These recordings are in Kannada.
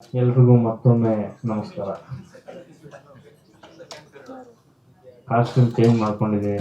ಎಲ್ರಿಗೂ ಮತ್ತೊಮ್ಮೆ ನಮಸ್ಕಾರ. ಕಾಸ್ಟ್ಯೂಮ್ ಚೇಂಜ್ ಮಾಡ್ಕೊಂಡಿದ್ದೀನಿ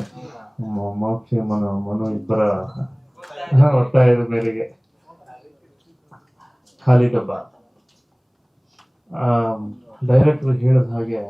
ಮ- ಮೋಕ್ಷಿ ಮನು ಮನು ಇಬ್ಬರ ಒತ್ತಾಯದ ಮೇರೆಗೆ ಖಾಲಿ ಡಬ್ಬ. ಡೈರೆಕ್ಟರ್ ಹೇಳಿದ ಹಾಗೆ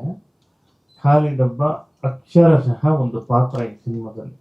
ಖಾಲಿ ಡಬ್ಬ ಅಕ್ಷರಶಃ ಒಂದು ಪಾತ್ರ ಈ ಸಿನಿಮಾದಲ್ಲಿ.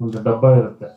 ಒಂದು ಡಬ್ಬ ಇರುತ್ತೆ.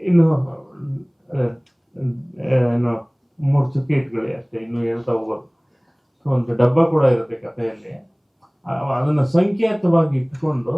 ಇನ್ನು ಏನು ಮೂರು ಚುಕ್ಕಿ ಇಟ್ಕೊಳ್ಳಿ ಅಷ್ಟೇ, ಇನ್ನು ಹೇಳ್ತಾ ಹೋಗೋದು ಸೊ ಒಂದು ಡಬ್ಬ ಕೂಡ ಇರುತ್ತೆ ಕಥೆಯಲ್ಲಿ. ಅದನ್ನು ಸಂಕೇತವಾಗಿ ಇಟ್ಕೊಂಡು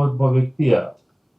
ಒಬ್ಬ ವ್ಯಕ್ತಿಯ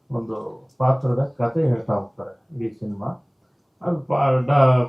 ಒಂದು ಪಾತ್ರದ ಕತೆ ಹೇಳ್ತಾ ಹೋಗ್ತಾರೆ ಇಡೀ ಸಿನಿಮಾ. ಅದು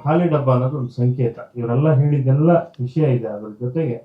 ಖಾಲಿ ಡಬ್ಬ ಅನ್ನೋದು ಒಂದು ಸಂಕೇತ. ಇವರೆಲ್ಲ ಹೇಳಿದ್ದೆಲ್ಲ ವಿಷಯ ಇದೆ, ಅದ್ರ ಜೊತೆಗೆ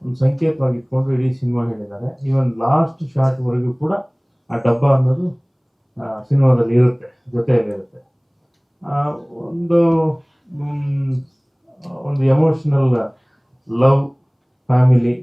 ಒಂದು ಸಂಕೇತವಾಗಿ ಇಟ್ಕೊಂಡು ಇಡೀ ಸಿನಿಮಾ ಹೇಳಿದ್ದಾರೆ. ಈವನ್ ಲಾಸ್ಟ್ ಶಾರ್ಟ್ವರೆಗೂ ಕೂಡ ಆ ಡಬ್ಬ ಅನ್ನೋದು ಸಿನಿಮಾದಲ್ಲಿ ಇರುತ್ತೆ ಜೊತೆಯಲ್ಲಿ ಇರುತ್ತೆ ಒಂದು ಒಂದು ಎಮೋಷನಲ್ ಲವ್ ಫ್ಯಾಮಿಲಿ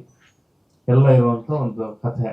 ಎಲ್ಲ ಇರುವಂಥ ಒಂದು ಕಥೆ.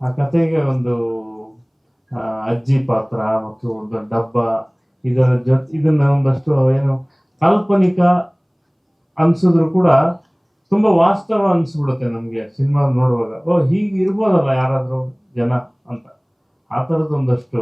ಆ ಕಥೆಗೆ ಒಂದು ಅಜ್ಜಿ ಪಾತ್ರ ಮತ್ತು ಒಂದು ಡಬ್ಬ ಇದರ ಜೊತೆ ಇದನ್ನ ಒಂದಷ್ಟು ಏನು ಕಾಲ್ಪನಿಕ ಅನ್ಸಿದ್ರು ಕೂಡ ತುಂಬಾ ವಾಸ್ತವ ಅನ್ಸ್ಬಿಡುತ್ತೆ ನಮಗೆ ಸಿನಿಮಾ ನೋಡುವಾಗ. ಓ ಹೀಗೆ ಇರ್ಬೋದಲ್ಲ ಯಾರಾದರೂ ಜನ ಅಂತ. ಆ ಥರದ್ದು ಒಂದಷ್ಟು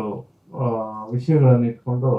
ಆ, ವಿಷಯಗಳನ್ನು ಇಟ್ಕೊಂಡು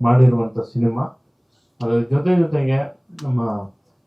ಮಾಡಿರುವಂಥ ಸಿನಿಮಾ. ಅದರ ಜೊತೆ ಜೊತೆಗೆ ನಮ್ಮ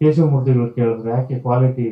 ಕೇಶವಮೂರ್ತಿಗಳು ಕೇಳಿದ್ರೆ ಯಾಕೆ ಕ್ವಾಲಿಟಿ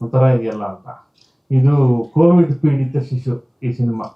ಒಂಥರ ಇದೆಯಲ್ಲ ಅಂತ. ಇದು ಕೋವಿಡ್ ಪೀಡಿತ ಶಿಶು ಈ ಸಿನಿಮಾ.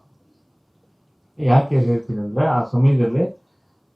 ಯಾಕೆ ಹೇಳ್ತೀನಿ ಅಂದ್ರೆ ಆ ಸಮಯದಲ್ಲಿ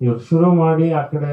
ಇವ್ರು ಶುರು ಮಾಡಿ ಆ ಕಡೆ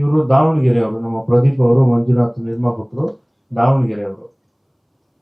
ಇವರು ದಾವಣಗೆರೆ ಅವರು, ನಮ್ಮ ಪ್ರದೀಪ್ ಅವರು, ಮಂಜುನಾಥ್ ನಿರ್ಮಾಪಕರು ದಾವಣಗೆರೆ ಅವರು,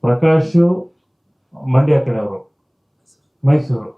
ಪ್ರಕಾಶು ಮಂಡ್ಯ ಕಡೆ ಅವರು, ಮೈಸೂರು.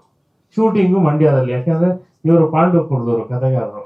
ಶೂಟಿಂಗು ಮಂಡ್ಯದಲ್ಲಿ, ಯಾಕಂದ್ರೆ ಇವರು ಪಾಂಡವಪುರದವರು, ಕಥೆಗಾರರು.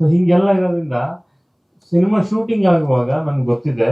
ಸೊ ಹೀಗೆಲ್ಲ ಇರೋದ್ರಿಂದ ಸಿನಿಮಾ ಶೂಟಿಂಗ್ ಆಗುವಾಗ ನನ್ಗೆ ಗೊತ್ತಿದೆ,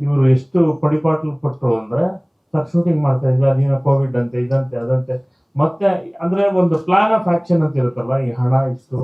ಇವರು ಎಷ್ಟು ಪಡಿಪಾಟ್ಲು ಕೊಟ್ಟರು ಅಂದ್ರೆ, ಸರ್ ಶೂಟಿಂಗ್ ಮಾಡ್ತಾ ಇದ್ವಿ, ಅದೇನೋ ಕೋವಿಡ್ ಅಂತೆ, ಇದಂತೆ, ಅದಂತೆ. ಮತ್ತೆ ಅಂದ್ರೆ ಒಂದು ಪ್ಲಾನ್ ಆಫ್ ಆಕ್ಷನ್ ಅಂತ ಇರುತ್ತಲ್ಲ ಈ ಹಣ ಇಷ್ಟು,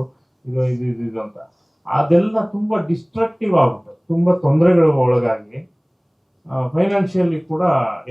ಇದು ಇದು ಇದು ಇದು ಅಂತ. ಅದೆಲ್ಲ ತುಂಬಾ ಡಿಸ್ಟ್ರಕ್ಟಿವ್ ಆಗುತ್ತೆ. ತುಂಬಾ ತೊಂದರೆಗಳು ಒಳಗಾಗಿ ಫೈನಾನ್ಷಿಯಲಿ ಕೂಡ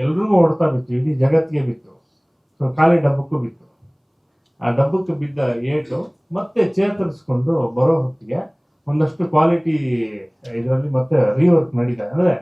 ಎಲ್ರಿಗೂ ಹೊಡ್ತಾ ಬಿತ್ತು, ಇಡೀ ಜಗತ್ತಿಗೆ ಬಿತ್ತು. ಸೊ ಖಾಲಿ ಡಬ್ಬಕ್ಕೂ ಬಿತ್ತು. ಆ ಡಬ್ಬಕ್ಕೆ ಬಿದ್ದ ಏಟು ಮತ್ತೆ ಚೇತರಿಸ್ಕೊಂಡು ಬರೋ ಹೊತ್ತಿಗೆ ಒಂದಷ್ಟು ಕ್ವಾಲಿಟಿ ಇದರಲ್ಲಿ ಮತ್ತೆ ರೀವರ್ಕ್ ನಡೀತಾ ಅಂದ್ರೆ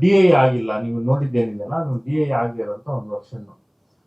ಡಿ ಐ ಆಗಿಲ್ಲ, ನೀವು ನೋಡಿದ್ದೇನಿದೆಯಲ್ಲ ಅದು ಡಿ ಐ ಆಗಿರೋಂಥ ಒಂದು ವರ್ಷನ್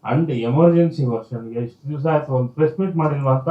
ಅಂಡ್ ಎಮರ್ಜೆನ್ಸಿ ವರ್ಷನ್ ಎಷ್ಟು ದಿವಸ ಆಯ್ತು, ಒಂದು ಪ್ರೆಸ್ ಮೀಟ್ ಮಾಡಿಲ್ವಾ ಅಂತ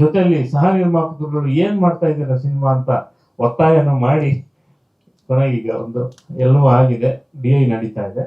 ಜೊತೆಯಲ್ಲಿ ಸಹ ನಿರ್ಮಾಪಕರುಗಳು ಏನ್ ಮಾಡ್ತಾ ಇದ್ದೀರಾ ಸಿನಿಮಾ ಅಂತ ಒತ್ತಾಯನ ಮಾಡಿ ಕೊನೆಗೀಗ ಒಂದು ಎಲ್ಲವೂ ಆಗಿದೆ ಡಿ ಐ ನಡೀತಾ ಇದೆ.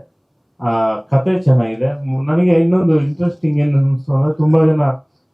ಆ, ಕತೆ ಚೆನ್ನಾಗಿದೆ. ನನಗೆ ಇನ್ನೊಂದು ಇಂಟ್ರೆಸ್ಟಿಂಗ್ ಏನು ಅಂದ್ರೆ ತುಂಬಾ ಜನ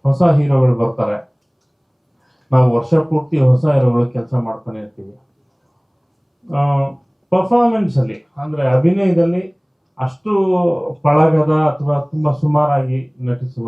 ಹೊಸ ಹೀರೋಗಳು ಬರ್ತಾರೆ. ನಾವು ವರ್ಷ ಪೂರ್ತಿ ಹೊಸ ಹೀರೋಗಳು ಕೆಲಸ ಮಾಡ್ತಾನೆ ಇರ್ತೀವಿ. ಪರ್ಫಾರ್ಮೆನ್ಸ್ ಅಲ್ಲಿ, ಅಂದ್ರೆ ಅಭಿನಯದಲ್ಲಿ ಅಷ್ಟು ಪಳಗದ ಅಥವಾ ತುಂಬಾ ಸುಮಾರಾಗಿ ನಟಿಸುವ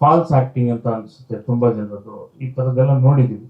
ಫಾಲ್ಸ್ ಆಕ್ಟಿಂಗ್ ಅಂತ ಅನಿಸುತ್ತೆ ತುಂಬಾ ಜನರದ್ದು ಈ ಥರದ್ದೆಲ್ಲ ನೋಡಿದೀವಿ.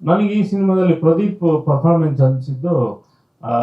ನನಗೆ ಈ ಸಿನಿಮಾದಲ್ಲಿ ಪ್ರದೀಪ್ ಪರ್ಫಾರ್ಮೆನ್ಸ್ ಅನಿಸಿದ್ದು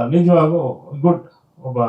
ನಿಜವಾಗೂ ಗುಡ್ ಒಬ್ಬ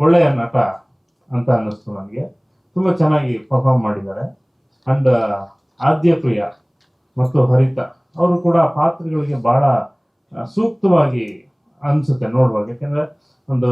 ಒಳ್ಳೆಯ ನಟ ಅಂತ ಅನ್ನಿಸ್ತು ನನಗೆ. ತುಂಬ ಚೆನ್ನಾಗಿ ಪರ್ಫಾರ್ಮ್ ಮಾಡಿದ್ದಾರೆ. ಅಂಡ್ ಆದ್ಯ ಪ್ರಿಯ ಮತ್ತು ಹರಿತ ಅವರು ಕೂಡ ಪಾತ್ರಗಳಿಗೆ ಬಹಳ ಸೂಕ್ತವಾಗಿ ಅನಿಸುತ್ತೆ ನೋಡುವಾಗ. ಯಾಕೆಂದ್ರೆ ಒಂದು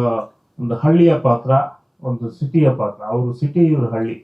ಒಂದು ಹಳ್ಳಿಯ ಪಾತ್ರ, ಒಂದು ಸಿಟಿಯ ಪಾತ್ರ. ಅವರು ಸಿಟಿ, ಇವರು ಹಳ್ಳಿ.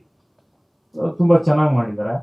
ತುಂಬ ಚೆನ್ನಾಗಿ ಮಾಡಿದ್ದಾರೆ.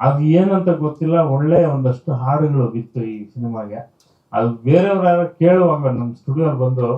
ಅದು ಏನಂತ ಗೊತ್ತಿಲ್ಲ. ಒಳ್ಳೆ ಒಂದಷ್ಟು ಹಾಡುಗಳು ಬಿತ್ತು ಈ ಸಿನಿಮಾಗೆ. ಅದು ಬೇರೆಯವ್ರು ಯಾರು ಕೇಳುವಾಗ ನಮ್ಮ ಸ್ಟುಡಿಯೋ ಬಂದು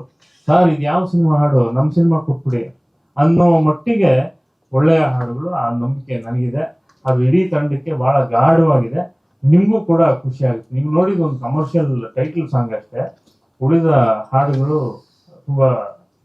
ಸರ್, ಇದು ಯಾವ ಸಿನಿಮಾ ಹಾಡು ನಮ್ಮ ಸಿನಿಮಾ ಕೊಟ್ಬಿಡಿ. ಅನ್ನೋ ಮಟ್ಟಿಗೆ ಒಳ್ಳೆಯ ಹಾಡುಗಳು ಆ ನಂಬಿಕೆ ನನಗಿದೆ. ಅದು ಇಡೀ ತಂಡಕ್ಕೆ ಬಹಳ ಗಾಢವಾಗಿದೆ. ನಿಮಗೂ ಕೂಡ ಖುಷಿ ಆಗುತ್ತೆ. ನೀವು ನೋಡಿದ ಒಂದು ಕಮರ್ಷಿಯಲ್ ಟೈಟಲ್ ಸಾಂಗ್ ಅಷ್ಟೇ. ಉಳಿದ ಹಾಡುಗಳು ತುಂಬಾ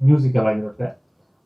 ಮ್ಯೂಸಿಕಲ್ ಆಗಿರುತ್ತೆ.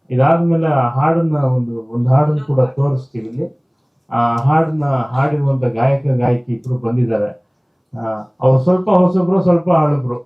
ಇದಾದ್ಮೇಲೆ ಆ ಹಾಡನ್ನ ಒಂದು ಒಂದು ಹಾಡನ್ನು ಕೂಡ ತೋರಿಸ್ತೀವಿ ಇಲ್ಲಿ. ಆ ಹಾಡನ್ನ ಹಾಡಿರುವಂತ ಗಾಯಕ, ಗಾಯಕಿ ಇಬ್ರು ಬಂದಿದ್ದಾರೆ. ಅವ್ರು ಸ್ವಲ್ಪ ಹೊಸಬ್ರು, ಸ್ವಲ್ಪ ಹಳಬ್ರು.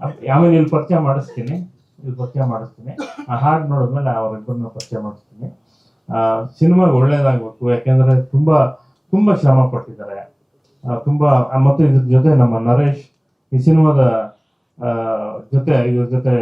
ಅದ್- ಆಮೇಲೆ ಇಲ್ಲಿ ಪರಿಚಯ ಮಾಡಿಸ್ತೀನಿ. ಪರಿಚಯ ಮಾಡಿಸ್ತೀನಿ. ಆ ಹಾಡು ನೋಡಿದ್ಮೇಲೆ ಅವರಿಬ್ಬರನ್ನ ಪರಿಚಯ ಮಾಡಿಸ್ತೀನಿ. ಸಿನಿಮಾ ಒಳ್ಳೇದಾಗ್ಬೇಕು, ಯಾಕೆಂದ್ರೆ ತುಂಬಾ ತುಂಬಾ ಶ್ರಮ ಪಟ್ಟಿದ್ದಾರೆ. ತುಂಬಾ ಮತ್ತು ಇದ್ರ ಜೊತೆ ನಮ್ಮ ನರೇಶ್ ಈ ಸಿನಿಮಾದ ಜೊತೆ, ಇದ್ರ ಜೊತೆ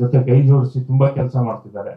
ಜೊತೆ ಕೈ ಜೋಡಿಸಿ ತುಂಬಾ ಕೆಲಸ ಮಾಡ್ತಿದ್ದಾರೆ.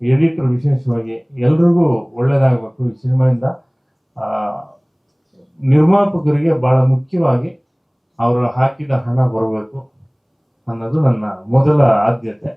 ಎಡಿಟರ್ ವಿಶೇಷವಾಗಿ ಎಲ್ರಿಗೂ ಒಳ್ಳೇದಾಗಬೇಕು ಈ ಸಿನಿಮಾಯಿಂದ. ನಿರ್ಮಾಪಕರಿಗೆ ಬಹಳ ಮುಖ್ಯವಾಗಿ ಅವರು ಹಾಕಿದ ಹಣ ಬರಬೇಕು. ಅನ್ನೋದು ನನ್ನ ಮೊದಲ ಆದ್ಯತೆ.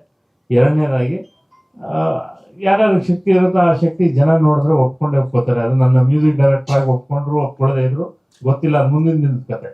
ಎರಡನೇದಾಗಿ ಯಾರ್ಯಾರು ಶಕ್ತಿ ಇರುತ್ತೋ ಆ ಶಕ್ತಿ ಜನ ನೋಡಿದ್ರೆ ಒಪ್ಕೊಂಡೆ ಒಪ್ಕೋತಾರೆ. ಅದು ನನ್ನ ಮ್ಯೂಸಿಕ್ ಡೈರೆಕ್ಟರ್ ಆಗಿ ಒಪ್ಕೊಂಡ್ರು ಒಪ್ಕೊಳ್ಳದೆ ಇದ್ರು, ಗೊತ್ತಿಲ್ಲ ಮುಂದಿನ ದಿನದ ಕತೆ.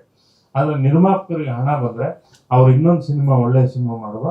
ಆದರೆ ನಿರ್ಮಾಪಕರಿಗೆ ಹಣ ಬಂದ್ರೆ ಅವ್ರು ಇನ್ನೊಂದು ಸಿನಿಮಾ, ಒಳ್ಳೆ ಸಿನಿಮಾ ಮಾಡುವ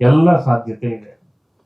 ಎಲ್ಲ ಸಾಧ್ಯತೆ ಇದೆ.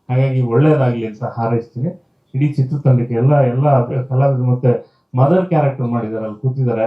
ಹಾಗಾಗಿ ಒಳ್ಳೇದಾಗ್ಲಿ ಅಂತ ಹಾರೈಸ್ತೀನಿ. ಇಡೀ ಚಿತ್ರತಂಡಕ್ಕೆ ಎಲ್ಲ ಎಲ್ಲ ಕಲಾವಿದರು ಮತ್ತೆ ಮದರ್ ಕ್ಯಾರೆಕ್ಟರ್ ಮಾಡಿದ್ದಾರೆ, ಅಲ್ಲಿ ಕೂತಿದ್ದಾರೆ.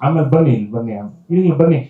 ಆಮೇಲೆ ಬನ್ನಿ ಇಲ್ಲಿ ಬನ್ನಿ. ಇಲ್ಲಿ ಬನ್ನಿ.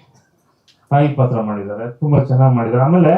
ತಾಯಿ ಪಾತ್ರ ಮಾಡಿದ್ದಾರೆ, ತುಂಬಾ ಚೆನ್ನಾಗಿ ಮಾಡಿದ್ದಾರೆ. ಆಮೇಲೆ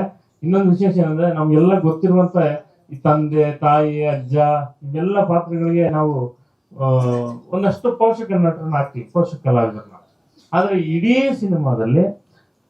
ಇನ್ನೊಂದು ವಿಶೇಷ ಏನಂದ್ರೆ ನಮ್ಗೆಲ್ಲ ಗೊತ್ತಿರುವಂತ ಈ ತಂದೆ, ತಾಯಿ, ಅಜ್ಜ ಇವೆಲ್ಲ ಪಾತ್ರಗಳಿಗೆ ನಾವು ಒಂದಷ್ಟು ಪೋಷಕ ನಟರನ್ನ ಹಾಕ್ತೀವಿ ಪೋಷಕ ಕಲಾವಿದರನ್ನ. ಆದ್ರೆ ಇಡೀ ಸಿನಿಮಾದಲ್ಲಿ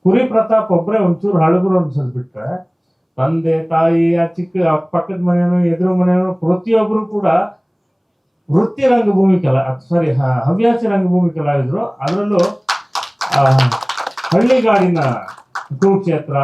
ಕುರಿ ಪ್ರತಾಪ್ ಒಬ್ಬರೇ ಒಂಚೂರು ಹಳಬರು ಅನ್ಸದ್ಬಿಟ್ರೆ, ತಂದೆ, ತಾಯಿ, ಆ ಚಿಕ್ಕ ಪಕ್ಕದ ಮನೆಯವರು, ಎದುರು ಮನೆಯವರು ಪ್ರತಿಯೊಬ್ಬರು ಕೂಡ ವೃತ್ತಿ ರಂಗಭೂಮಿ ಕಲಾ ಸಾರಿ ಹವ್ಯಾಸಿ ರಂಗಭೂಮಿ ಕಲಾವಿದ್ರು. ಅದರಲ್ಲೂ ಹಳ್ಳಿಗಾಡಿನ ಕುರುಕ್ಷೇತ್ರ,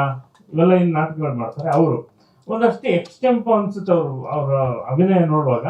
ಇವೆಲ್ಲ ಏನು ನಾಟಕಗಳು ಮಾಡ್ತಾರೆ? ಅವರು. ಒಂದಷ್ಟು ಎಕ್ಸ್ಟೆಂಪೋ ಅನ್ಸುತ್ತೆ ಅವರು, ಅವರ ಅಭಿನಯ ನೋಡುವಾಗ.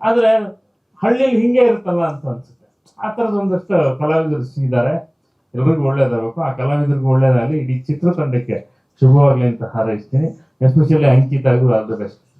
ಆದರೆ ಹಳ್ಳಿಯಲ್ಲಿ ಹಿಂಗೆ ಇರುತ್ತಲ್ಲ ಅಂತ ಅನ್ಸುತ್ತೆ. ಆ ಥರದ ಒಂದಷ್ಟು ಕಲಾವಿದರು ಇದ್ದಾರೆ ಎಲ್ರಿಗೂ ಒಳ್ಳೇದಾಗಬೇಕು. ಆ ಕಲಾವಿದರಿಗೂ ಒಳ್ಳೇದಾಗಲಿ. ಇಡೀ ಚಿತ್ರತಂಡಕ್ಕೆ ಶುಭವಾಗಲಿ ಅಂತ ಹಾರೈಸ್ತೀನಿ. ಎಸ್ಪೆಷಲಿ ಅಂಕಿತಾಗೂ ಆಲ್ ದ ಬೆಸ್ಟ್